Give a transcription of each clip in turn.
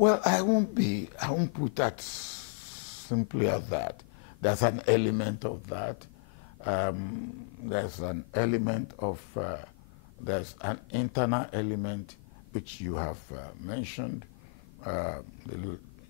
Well, I won't be, I won't put that simply as that. There's an element of that. Um, there's an element of, uh, there's an internal element which you have uh, mentioned, uh,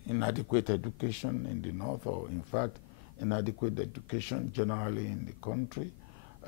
inadequate education in the north, or in fact, inadequate education generally in the country,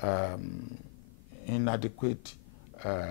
um, inadequate uh,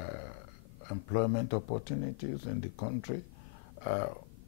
employment opportunities in the country,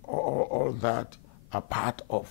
all, all, that are part of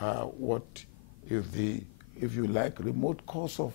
uh, what is the, if you like, remote cause of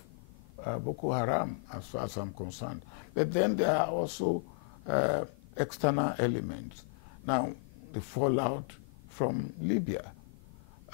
uh, Boko Haram, as far as I'm concerned. But then there are also uh, external elements. Now, the fallout from Libya,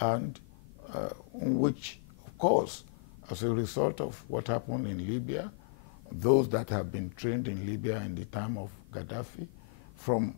and uh, which, of course, as a result of what happened in Libya, those that have been trained in Libya in the time of Gaddafi, from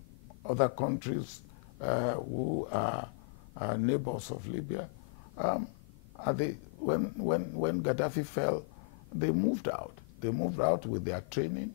other countries uh, who are, are, neighbors of Libya, um, they, when, when, when Gaddafi fell, they moved out. They moved out with their training,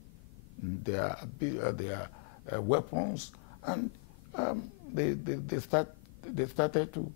their, uh, their uh, weapons, and um, they, they, they, start, they started to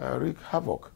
uh, wreak havoc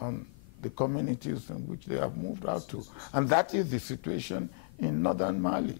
on the communities in which they have moved out to. And that is the situation in northern Mali.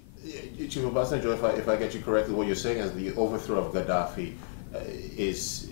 Chief Obasanjo, if I, if I get you correctly, what you're saying is the overthrow of Gaddafi uh, is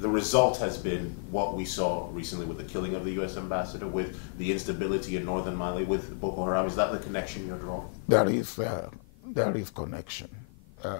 the result has been what we saw recently with the killing of the U.S. ambassador, with the instability in northern Mali, with Boko Haram. Is that the connection you're drawing? There is, uh, there is connection. Uh,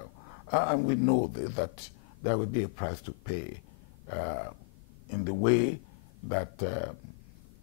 and we know that there will be a price to pay uh, in the way that uh,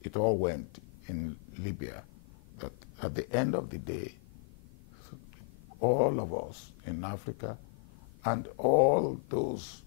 it all went in Libya. That at the end of the day, all of us in Africa and all those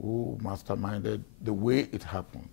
who masterminded the way it happened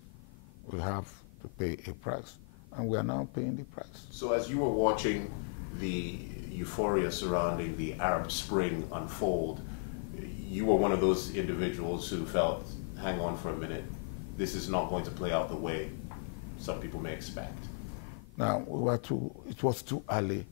will have to pay a price. And we are now paying the price. So as you were watching the euphoria surrounding the Arab Spring unfold, you were one of those individuals who felt, hang on for a minute, this is not going to play out the way some people may expect. Now, we were too, it was too early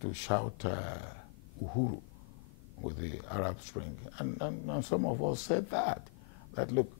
to shout uh, Uhuru with the Arab Spring. And, and, and, some of us said that, that look,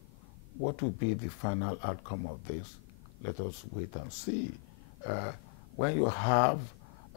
what will be the final outcome of this? Let us wait and see. Uh, when you have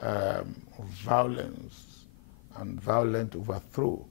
um, violence and violent overthrow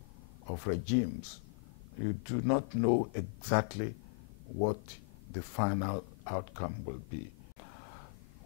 of regimes, you do not know exactly what the final outcome will be.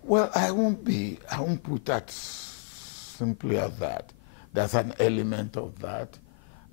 Well, I won't be, I won't put that simply as that. There's an element of that.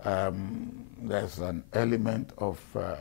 Um, there's an element of, uh,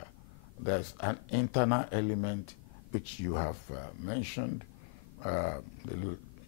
there's an internal element which you have uh, mentioned, uh,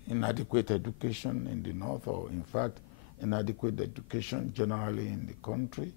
inadequate education in the north, or in fact, inadequate education generally in the country,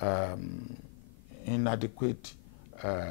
um, inadequate uh,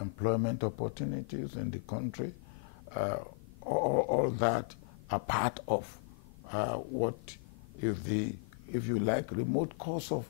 employment opportunities in the country, uh, all, all, that are part of uh, what is the, if you like, remote cause of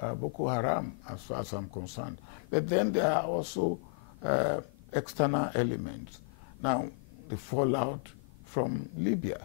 uh, Boko Haram, as far as I'm concerned. But then there are also uh, external elements. Now, the fallout from Libya,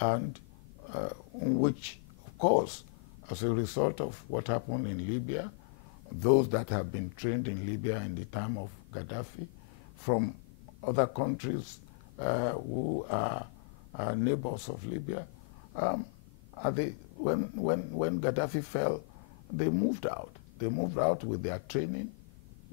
and uh, which, of course, as a result of what happened in Libya, those that have been trained in Libya in the time of Gaddafi from other countries uh, who are, are, neighbors of Libya. Um, when, when, when Gaddafi fell, they moved out. They moved out with their training,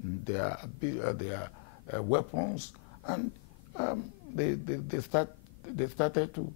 their, uh, their uh, weapons, and um, they, they, they, start, they started to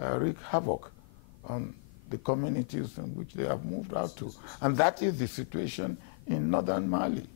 uh, wreak havoc on the communities in which they have moved out to. And that is the situation in northern Mali.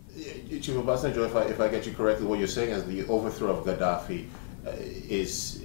Chief Obasanjo, if I, if I get you correctly, what you're saying is the overthrow of Gaddafi uh, is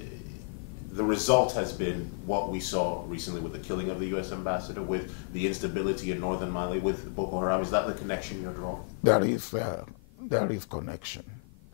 the result has been what we saw recently with the killing of the U.S. ambassador, with the instability in northern Mali, with Boko Haram. Is that the connection you're drawing? There is, uh, there is connection.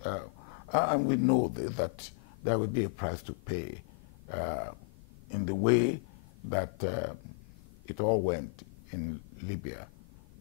Uh, and we know that there will be a price to pay uh, in the way that uh, it all went in Libya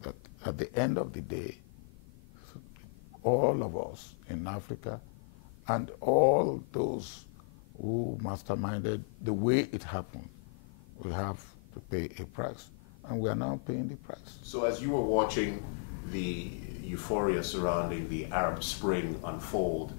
that at the end of the day, all of us in Africa and all those who masterminded the way it happened will have to pay a price. And we are now paying the price. So as you were watching the euphoria surrounding the Arab Spring unfold,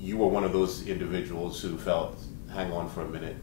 you were one of those individuals who felt, hang on for a minute,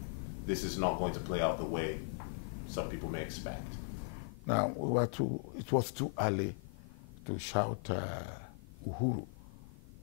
this is not going to play out the way some people may expect. Now, we were too, it was too early to shout uh, Uhuru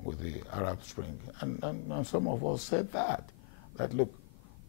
with the Arab Spring. And, and, and, some of us said that, that look,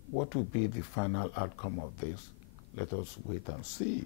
what will be the final outcome of this? Let us wait and see.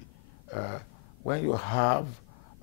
Uh, when you have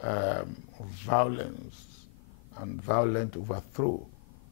um, violence and violent overthrow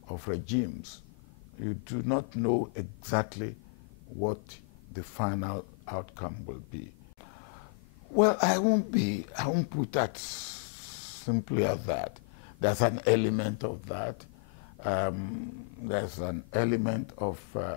of regimes, you do not know exactly what the final outcome will be. Well, I won't be, I won't put that simply as that. There's an element of that. Um, there's an element of, uh,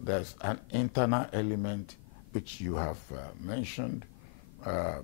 there's an internal element which you have uh, mentioned, uh,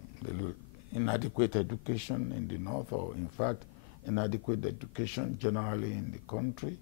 inadequate education in the north, or in fact, inadequate education generally in the country,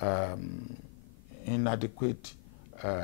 um, inadequate uh,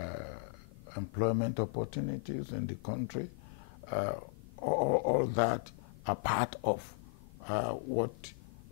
employment opportunities in the country, uh, all, all, that are part of uh, what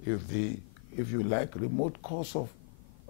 is the, if you like, remote cause of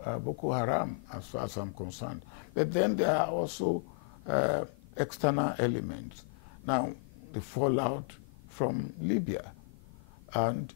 uh, Boko Haram, as far as I'm concerned. But then there are also uh, external elements. Now, the fallout from Libya, and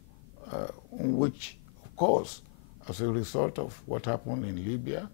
uh, which, of course, as a result of what happened in Libya,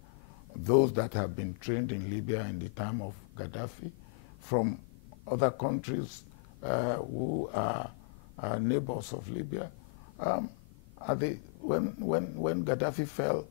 those that have been trained in Libya in the time of Gaddafi, from other countries uh, who are, are, neighbors of Libya, um, when, when, when Gaddafi fell,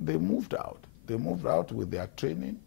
they moved out. They moved out with their training,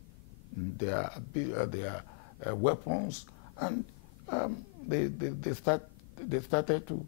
their, uh, their uh, weapons, and um, they, they, they, start, they started to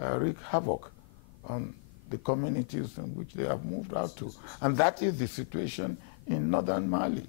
uh, wreak havoc on the communities in which they have moved out to. And that is the situation in northern Mali.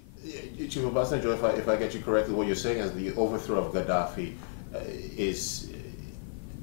Chief Obasanjo, if I, if I get you correctly, what you're saying is the overthrow of Gaddafi uh, is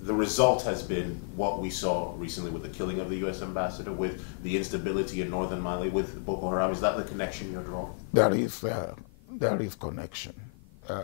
the result has been what we saw recently with the killing of the U.S. ambassador, with the instability in northern Mali, with Boko Haram. Is that the connection you're drawing? There is, uh, there is connection, uh,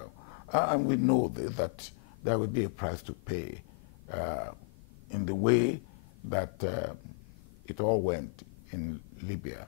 and we know that there will be a price to pay uh, in the way that uh, it all went in Libya.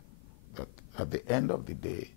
That at the end of the day,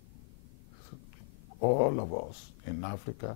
all of us in Africa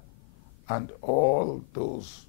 and all those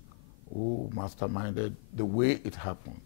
who masterminded the way it happened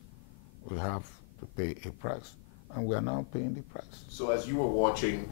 will have to pay a price. And we are now paying the price. So as you were watching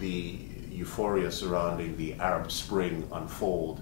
the euphoria surrounding the Arab Spring unfold,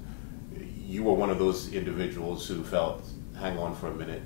you were one of those individuals who felt, hang on for a minute,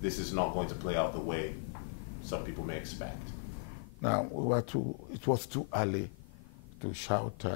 this is not going to play out the way some people may expect. Now, we were too, it was too early to shout uh,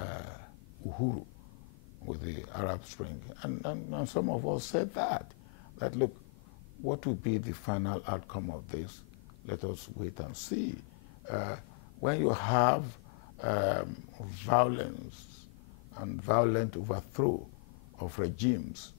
Uhuru with the Arab Spring. And, and, and, some of us said that, that look, what will be the final outcome of this? Let us wait and see. Uh, when you have um, violence and violent overthrow of regimes,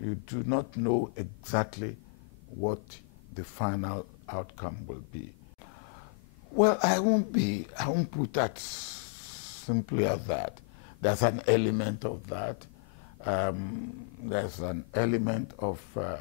you do not know exactly what the final outcome will be. Well, I won't be, I won't put that simply as that. There's an element of that. Um, there's an element of, uh,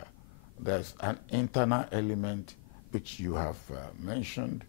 there's an internal element which you have uh, mentioned,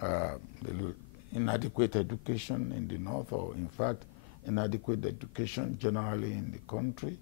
uh, inadequate education in the north, or in fact, inadequate education generally in the country,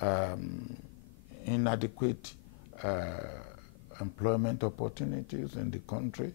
um, inadequate uh, employment opportunities in the country,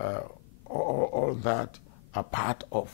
uh, all, all, that are part of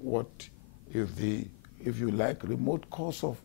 what is the, if you like, remote cause of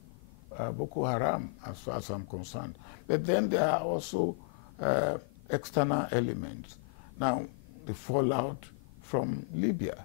uh, Boko Haram, as far as I'm concerned. But then there are also uh, external elements. Now, the fallout from Libya,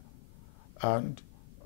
and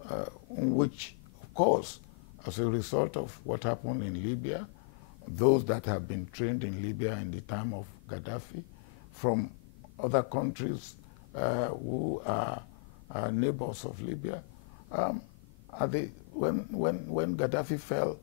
uh, which, of course, as a result of what happened in Libya, those that have been trained in Libya in the time of Gaddafi, from other countries uh, who are, are, neighbors of Libya, um, when, when, when Gaddafi fell,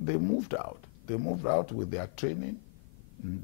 they moved out. They moved out with their training,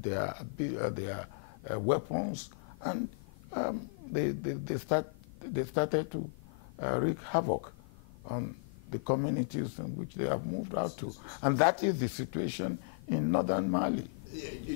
their, uh, their uh, weapons, and um, they, they, they, start, they started to uh, wreak havoc on the communities in which they have moved out to. And that is the situation in northern Mali.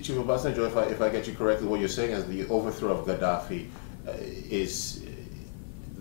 Chief Obasanjo, if I, if I get you correctly, what you're saying is the overthrow of Gaddafi uh, is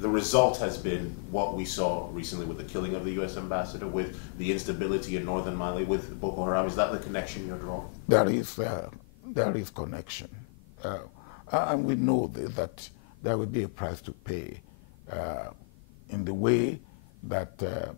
the result has been what we saw recently with the killing of the U.S. ambassador, with the instability in northern Mali, with Boko Haram. Is that the connection you're drawing? There is, uh, there is connection. Uh, and we know that there will be a price to pay uh, in the way that uh,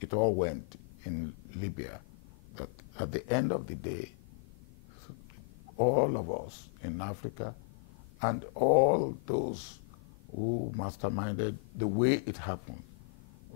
it all went in Libya. That at the end of the day, all of us in Africa and all those who masterminded the way it happened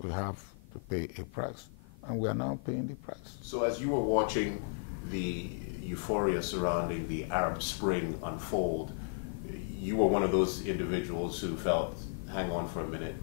will have to pay a price. And we are now paying the price. So as you were watching the euphoria surrounding the Arab Spring unfold, you were one of those individuals who felt, hang on for a minute,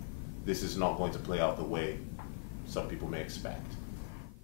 this is not going to play out the way some people may expect.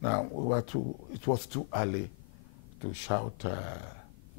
Now, we were too, it was too early to shout uh,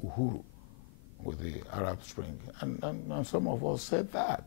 Uhuru with the Arab Spring. And, and, and, some of us said that,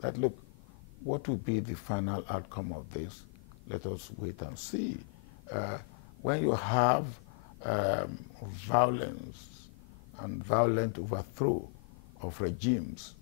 that look, what will be the final outcome of this? Let us wait and see. Uh, when you have um, violence and violent overthrow of regimes,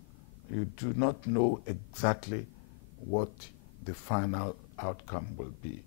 you do not know exactly what the final outcome will be.